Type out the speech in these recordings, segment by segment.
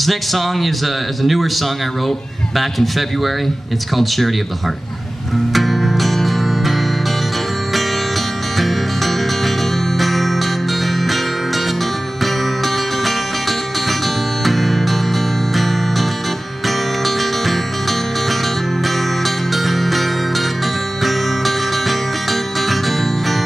This next song is a, is a newer song I wrote back in February. It's called Charity of the Heart.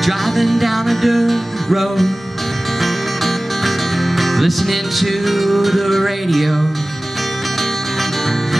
Driving down a dirt road Listening to the radio.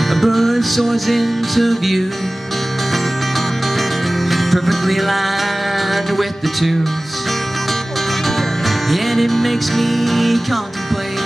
A bird soars into view. Perfectly aligned with the tunes. And it makes me contemplate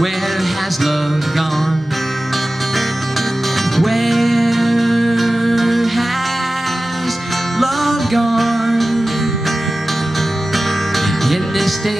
Where has love gone?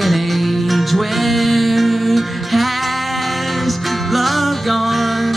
And age, where has love gone?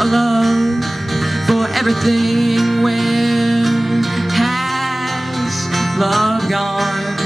A love for everything, where has love gone?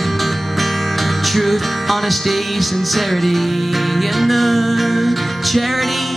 Truth, honesty, sincerity, and the charity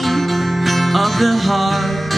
of the heart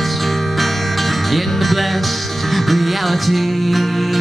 in the blessed reality.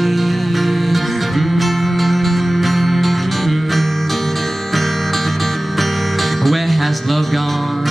Where has love gone?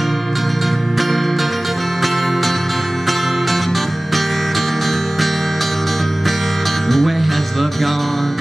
Where has love gone?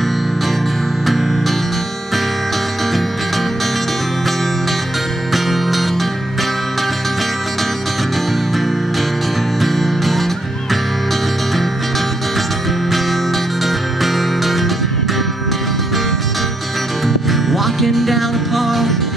Walking down a path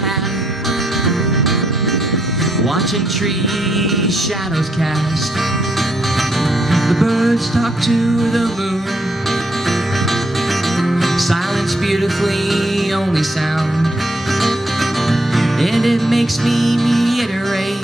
Watching trees shadows cast. The birds talk to the moon. Silence beautifully only sound. And it makes me reiterate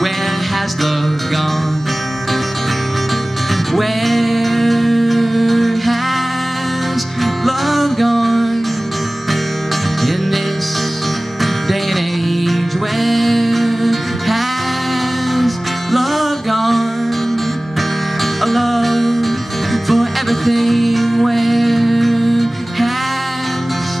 Where has love gone? Where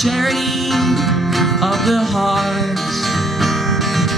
charity of the heart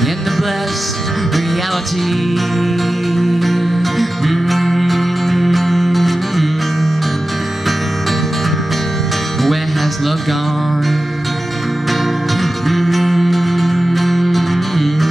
in the blessed reality. Mm. Where has love gone? Mm.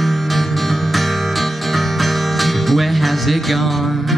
Where has it gone?